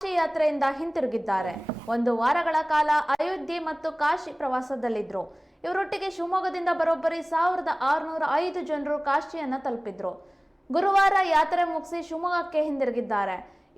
ಕಾಶಿ ಯಾತ್ರೆಯಿಂದ ಹಿಂತಿರುಗಿದ್ದಾರೆ. ಒಂದು ವಾರಗಳ ಕಾಲ ಅಯೋಧ್ಯೆ ಮತ್ತು ಕಾಶಿ ಪ್ರವಾಸದಲ್ಲಿದ್ರು. ಇವರೊಟ್ಟಿಗೆ ಶಿವಮೊಗ್ಗದಿಂದ ಬರೋಬ್ಬರಿ ಸಾವಿರದ ಆರುನೂರ ಐದು ಜನರು ಕಾಶಿಯನ್ನ ತಲುಪಿದ್ರು. ಗುರುವಾರ ಯಾತ್ರೆ ಮುಗಿಸಿ ಶಿವಮೊಗ್ಗಕ್ಕೆ ಹಿಂದಿರುಗಿದ್ದಾರೆ.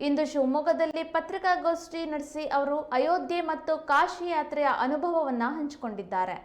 ಇಂದು ಶಿವಮೊಗ್ಗದಲ್ಲಿ ಪತ್ರಿಕಾಗೋಷ್ಠಿ ನಡೆಸಿ ಅವರು ಅಯೋಧ್ಯೆ ಮತ್ತು ಕಾಶಿ ಯಾತ್ರೆಯ ಅನುಭವವನ್ನ ಹಂಚಿಕೊಂಡಿದ್ದಾರೆ.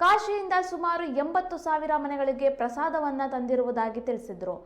ಕಾಶಿಯಿಂದ ಸುಮಾರು ಎಂಬತ್ತು ಸಾವಿರ ಮನೆಗಳಿಗೆ ಪ್ರಸಾದವನ್ನ ತಂದಿರುವುದಾಗಿ ತಿಳಿಸಿದ್ರು.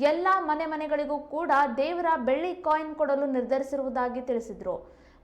ಎಲ್ಲ ಮನೆ ಮನೆಗಳಿಗೂ ಕೂಡ ದೇವರ ಬೆಳ್ಳಿ ಕಾಯಿನ್ ಕೊಡಲು ನಿರ್ಧರಿಸಿರುವುದಾಗಿ ತಿಳಿಸಿದ್ರು.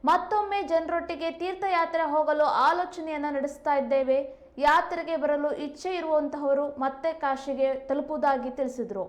ಮತ್ತೊಮ್ಮೆ ಜನರೊಟ್ಟಿಗೆ ತೀರ್ಥಯಾತ್ರೆ ಹೋಗಲು ಆಲೋಚನೆಯನ್ನು ನಡೆಸ್ತಾ ಇದ್ದೇವೆ. ಯಾತ್ರೆಗೆ ಬರಲು ಇಚ್ಛೆ ಇರುವಂತಹವರು ಮತ್ತೆ ಕಾಶಿಗೆ ತಲುಪುವುದಾಗಿ ತಿಳಿಸಿದರು.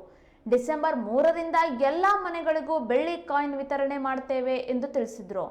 ಡಿಸೆಂಬರ್ ಮೂರರಿಂದ ಎಲ್ಲ ಮನೆಗಳಿಗೂ ಬೆಳ್ಳಿ ಕಾಯಿನ್ ವಿತರಣೆ ಮಾಡ್ತೇವೆ ಎಂದು ತಿಳಿಸಿದರು.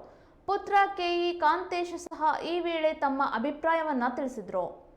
ಪುತ್ರ ಕೆಇ ಕಾಂತೇಶ್ ಸಹ ಈ ವೇಳೆ ತಮ್ಮ ಅಭಿಪ್ರಾಯವನ್ನ ತಿಳಿಸಿದ್ರು.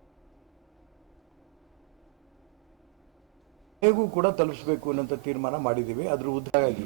ಹೇಗೂ ಕೂಡ ತಲುಪಿಸ್ಬೇಕು ಅನ್ನೋಂಥ ತೀರ್ಮಾನ ಮಾಡಿದ್ದೀವಿ. ಅದ್ರ ಉದ್ದಾಗಿ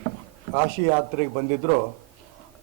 ಕಾಶಿ ಯಾತ್ರೆಗೆ ಬಂದಿದ್ರು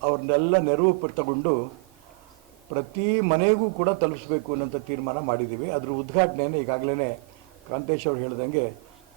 ಅವ್ರನ್ನೆಲ್ಲ ನೆರವು ತಗೊಂಡು ಪ್ರತಿ ಮನೆಗೂ ಕೂಡ ತಲುಪಿಸ್ಬೇಕು ಅನ್ನೋಂಥ ತೀರ್ಮಾನ ಮಾಡಿದ್ದೀವಿ. ಅದ್ರ ಉದ್ಘಾಟನೆಯನ್ನು ಈಗಾಗಲೇ ಕಾಂತೇಶ್ ಅವರು ಹೇಳ್ದಂಗೆ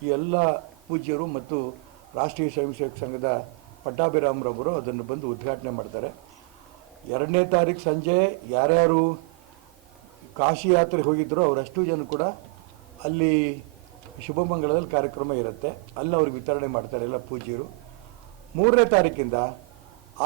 ಈ ಎಲ್ಲ ಪೂಜ್ಯರು ಮತ್ತು ರಾಷ್ಟ್ರೀಯ ಸ್ವಯಂ ಸೇವಕ ಸಂಘದ ಪಟ್ಟಾಭಿರಾಮ್ರವರು ಅದನ್ನು ಬಂದು ಉದ್ಘಾಟನೆ ಮಾಡ್ತಾರೆ. ಎರಡನೇ ತಾರೀಕು ಸಂಜೆ ಯಾರ್ಯಾರು ಕಾಶಿ ಯಾತ್ರೆಗೆ ಹೋಗಿದ್ರು ಅವರಷ್ಟು ಜನ ಕೂಡ ಅಲ್ಲಿ ಶುಭಮಂಗಳದಲ್ಲಿ ಕಾರ್ಯಕ್ರಮ ಇರುತ್ತೆ. ಅಲ್ಲಿ ಅವ್ರಿಗೆ ವಿತರಣೆ ಮಾಡ್ತಾರೆ ಎಲ್ಲ ಪೂಜ್ಯರು. ಮೂರನೇ ತಾರೀಕಿಂದ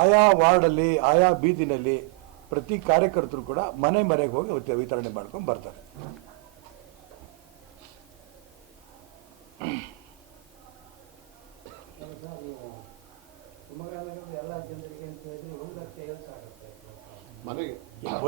ಆಯಾ ವಾರ್ಡಲ್ಲಿ ಆಯಾ ಬೀದಿನಲ್ಲಿ ಪ್ರತಿ ಕಾರ್ಯಕರ್ತರು ಕೂಡ ಮನೆ ಮನೆಗೆ ಹೋಗಿ ಅವತ್ತು ವಿತರಣೆ ಮಾಡ್ಕೊಂಡು ಬರ್ತಾರೆ.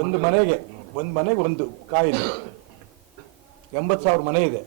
ಒಂದು ಮನೆಗೆ ಒಂದು ಮನೆಗೆ ಒಂದು ಕಾಯಿಲೆ. ಎಂಬತ್ತು ಸಾವಿರ ಮನೆ ಇದೆ.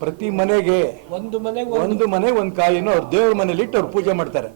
ಪ್ರತಿ ಮನೆಗೆ ಒಂದು ಮನೆಗೆ ಒಂದು ಮನೆ ಒಂದು ಕಾಯಿನ ಅವ್ರ ದೇವ್ರ ಮನೇಲಿ ಇಟ್ಟು ಅವ್ರು ಪೂಜೆ ಮಾಡ್ತಾರೆ.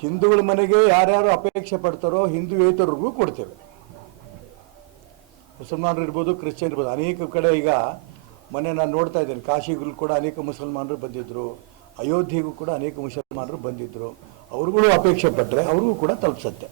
ಹಿಂದೂಗಳ ಮನೆಗೆ ಯಾರ್ಯಾರು ಅಪೇಕ್ಷೆ ಪಡ್ತಾರೋ ಹಿಂದೂಯೇತರಿಗೂ ಕೊಡ್ತೇವೆ. ಮುಸಲ್ಮಾನರು ಇರ್ಬೋದು ಕ್ರಿಶ್ಚಿಯನ್ ಇರ್ಬೋದು ಅನೇಕ ಕಡೆ ಈಗ ಮೊನ್ನೆ ನಾನು ನೋಡ್ತಾ ಇದ್ದೇನೆ ಕಾಶಿಗೂ ಕೂಡ ಅನೇಕ ಮುಸಲ್ಮಾನರು ಬಂದಿದ್ರು ಅಯೋಧ್ಯೆಗೂ ಕೂಡ ಅನೇಕ ಮುಸಲ್ಮಾನರು ಬಂದಿದ್ರು. ಅವ್ರಿಗೂ ಅಪೇಕ್ಷೆ ಪಟ್ಟರೆ ಅವ್ರಿಗೂ ಕೂಡ ತಲುಪಿಸತ್ತೆ.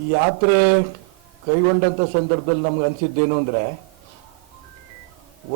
ಈ ಯಾತ್ರೆ ಕೈಗೊಂಡಂಥ ಸಂದರ್ಭದಲ್ಲಿ ನಮ್ಗೆ ಅನಿಸಿದ್ದೇನು ಅಂದರೆ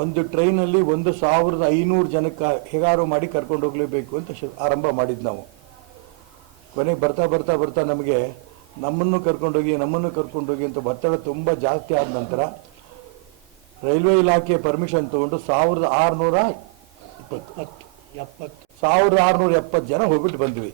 ಒಂದು ಟ್ರೈನಲ್ಲಿ ಒಂದು ಸಾವಿರದ ಐನೂರು ಜನಕ್ಕೆ ಹೇಗಾರು ಮಾಡಿ ಕರ್ಕೊಂಡು ಹೋಗಲೇಬೇಕು ಅಂತ ಶು ಆರಂಭ ಮಾಡಿದ್ದು ನಾವು. ಕೊನೆಗೆ ಬರ್ತಾ ಬರ್ತಾ ಬರ್ತಾ ನಮಗೆ ನಮ್ಮನ್ನು ಕರ್ಕೊಂಡೋಗಿ ನಮ್ಮನ್ನು ಕರ್ಕೊಂಡೋಗಿ ಅಂತ ಒತ್ತಡ ತುಂಬ ಜಾಸ್ತಿ ಆದ ನಂತರ ರೈಲ್ವೆ ಇಲಾಖೆ ಪರ್ಮಿಷನ್ ತೊಗೊಂಡು ಸಾವಿರದ ಆರುನೂರ ಇಪ್ಪತ್ತು ಎಪ್ಪತ್ತು. ಸಾವಿರದ ಆರುನೂರ ಎಪ್ಪತ್ತು ಜನ ಹೋಗ್ಬಿಟ್ಟು ಬಂದ್ವಿ.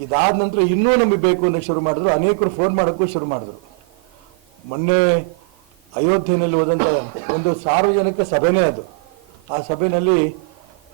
ಇದಾದ ನಂತರ ಇನ್ನೂ ನಮಗೆ ಬೇಕು ಅಂತ ಶುರು ಮಾಡಿದ್ರು. ಅನೇಕರು ಫೋನ್ ಮಾಡೋಕ್ಕೂ ಶುರು ಮಾಡಿದ್ರು. ಮೊನ್ನೆ ಅಯೋಧ್ಯೆಯಲ್ಲಿ ಹೋದಂಥ ಒಂದು ಸಾರ್ವಜನಿಕ ಸಭೆನೇ ಅದು. ಆ ಸಭೆಯಲ್ಲಿ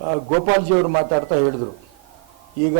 ಆ, ಗೋಪಾಲ್ಜಿ ಅವರು ಮಾತಾಡ್ತಾ ಹೇಳಿದರು. ಈಗ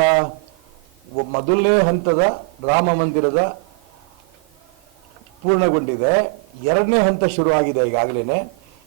ಮೊದಲನೇ ಹಂತದ ರಾಮ ಮಂದಿರದ ಪೂರ್ಣಗೊಂಡಿದೆ. ಎರಡನೇ ಹಂತ ಶುರುವಾಗಿದೆ ಈಗಾಗಲೇ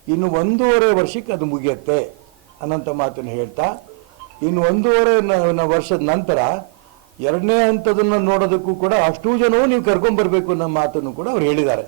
ಇನ್ನು ಒಂದೂವರೆ ವರ್ಷಕ್ಕೆ ಅದು ಮುಗಿಯುತ್ತೆ ಅನ್ನೋಂಥ ಮಾತನ್ನು ಹೇಳ್ತಾ ಇನ್ನು ಒಂದೂವರೆ ವರ್ಷದ ನಂತರ ಎರಡನೇ ಹಂತದನ್ನು ನೋಡೋದಕ್ಕೂ ಕೂಡ ಅಷ್ಟು ಜನವೂ ನೀವು ಕರ್ಕೊಂಡ್ಬರ್ಬೇಕು ಅನ್ನೋ ಮಾತನ್ನು ಕೂಡ ಅವ್ರು ಹೇಳಿದ್ದಾರೆ.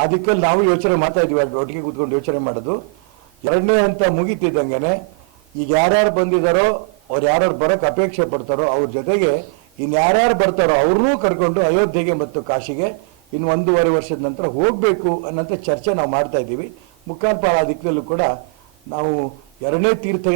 ಆ ನಾವು ಯೋಚನೆ ಮಾಡ್ತಾ ಇದ್ದೀವಿ ಒಟ್ಟಿಗೆ ಕೂತ್ಕೊಂಡು ಯೋಚನೆ ಮಾಡೋದು. ಎರಡನೇ ಹಂತ ಮುಗೀತಿದ್ದಂಗೆ ಈಗ ಯಾರ್ಯಾರು ಬಂದಿದ್ದಾರೋ ಅವ್ರು ಯಾರ್ಯಾರು ಬರೋಕ್ಕೆ ಅಪೇಕ್ಷೆ ಪಡ್ತಾರೋ, ಅವ್ರ ಜೊತೆಗೆ ಇನ್ನು ಯಾರ್ಯಾರು ಬರ್ತಾರೋ ಅವ್ರನ್ನೂ ಕರ್ಕೊಂಡು ಅಯೋಧ್ಯೆಗೆ ಮತ್ತು ಕಾಶಿಗೆ ಇನ್ನು ಒಂದೂವರೆ ವರ್ಷದ ನಂತರ ಹೋಗಬೇಕು ಅನ್ನೋಂಥ ಚರ್ಚೆ ನಾವು ಮಾಡ್ತಾ ಇದ್ದೀವಿ. ಆ ದಿಕ್ಕಲ್ಲೂ ಕೂಡ ನಾವು ಎರಡನೇ ತೀರ್ಥ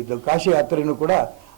ಇದು ಕಾಶಿ ಯಾತ್ರೆಯೂ ಕೂಡ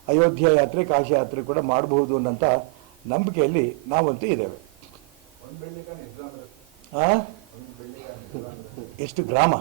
ಅಯೋಧ್ಯ ಯಾತ್ರೆ ಕಾಶಿ ಯಾತ್ರೆ ಕೂಡ ಮಾಡಬಹುದು ಅನ್ನೋಂಥ ನಂಬಿಕೆಯಲ್ಲಿ ನಾವಂತೂ ಇದ್ದೇವೆ? ಎಷ್ಟು ಗ್ರಾಮ?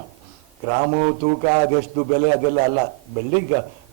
ಗ್ರಾಮ ತೂಕ ಅದೆಷ್ಟು ಬೆಲೆ ಅದೆಲ್ಲ ಅಲ್ಲ. ಬೆಳ್ಳಿ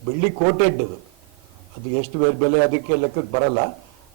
ಬೆಳ್ಳಿ ಕೋಟೆಡ್ ಅದು. ಅದು ಎಷ್ಟು ಬೆಲೆ ಅದಕ್ಕೆ ಲೆಕ್ಕಕ್ಕೆ ಬರಲ್ಲ.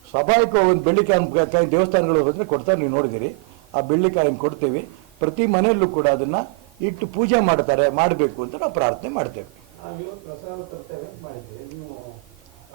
ಸ್ವಾಭಾವಿಕ ಒಂದು ಬೆಳ್ಳಿ ಕಾಯಿ ದೇವಸ್ಥಾನಗಳು ಹೋದ್ರೆ ಕೊಡ್ತಾರೆ ನೀವು ನೋಡಿದಿರಿ. ಆ ಬೆಳ್ಳಿ ಕೊಡ್ತೀವಿ. ಕೊಡ್ತೇವೆ ಪ್ರತಿ ಮನೆಯಲ್ಲೂ ಕೂಡ ಅದನ್ನು ಇಟ್ಟು ಪೂಜೆ ಮಾಡ್ತಾರೆ ಮಾಡಬೇಕು ಅಂತ ನಾವು ಪ್ರಾರ್ಥನೆ ಮಾಡ್ತೇವೆ.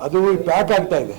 ಅದು ಪ್ಯಾಕ್ ಆಗ್ತಾ ಇದೆ.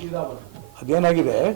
ಅದೇನಾಗಿದೆ?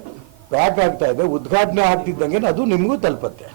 ಪ್ಯಾಕ್ ಆಗ್ತಾ ಇದೆ. ಉದ್ಘಾಟನೆ ಆಗ್ತಿದ್ದಂಗೆ ಅದು ನಿಮಗೂ ತಲುಪತ್ತೆ.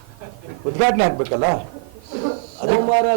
ಉದ್ಘಾಟನೆ ಆಗ್ಬೇಕಲ್ಲ?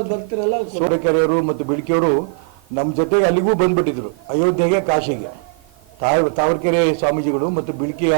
ಬರ್ತಿರಲ್ಲ ಸೋರೆಕೆರೆಯವರು ಮತ್ತು ಬಿಳಿಕೆಯವರು ನಮ್ಮ ಜೊತೆಗೆ ಅಲ್ಲಿಗೂ ಬಂದ್ಬಿಟ್ಟಿದ್ರು. ಅಯೋಧ್ಯೆಗೆ ಕಾಶಿಗೆ. ತಾವ್ ತಾವರ್ಕೆರೆ ಸ್ವಾಮೀಜಿಗಳು ಮತ್ತು ಬಿಳಿಕೆಯ